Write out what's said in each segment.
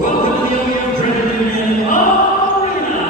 Welcome to the OEM Credit Union Arena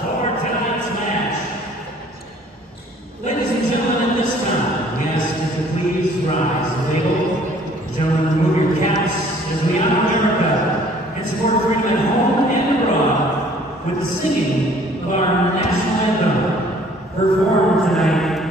for tonight's match. Ladies and gentlemen, this time, we ask you to please rise. Ladies, gentlemen, remove your caps as we honor America and support freedom at home and abroad with the singing of our national anthem, performed tonight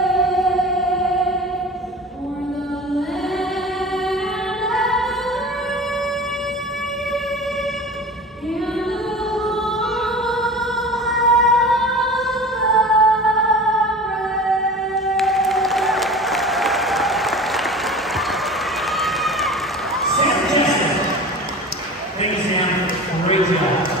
Thank you.